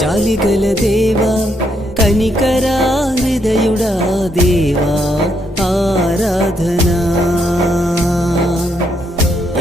జాలిగల దేవా కనికరా హృదయుడా దేవా ఆరాధనా.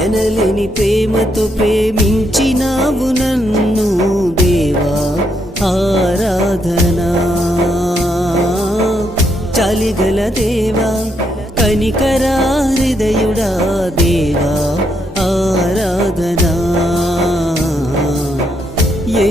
ఎనలేని ప్రేమతో ప్రేమించినావు నన్ను దేవా ఆరాధనా. చాలిగల దేవా కనికరా హృదయుడా దేవా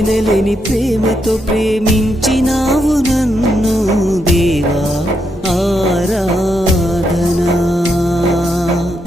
ఎనలేని ప్రేమతో ప్రేమించినావు నన్ను దేవా. ఆరాధనా.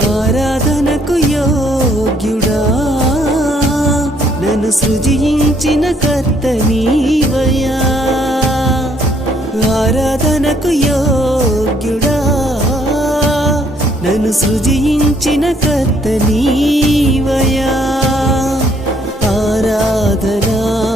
ఆరాధనకు యోగ్యుడా. నన్ను సృజించిన కర్త నీవయ్యా. ఆరాధనకు యోగ్యుడా. నన్ను సృజించిన కర్త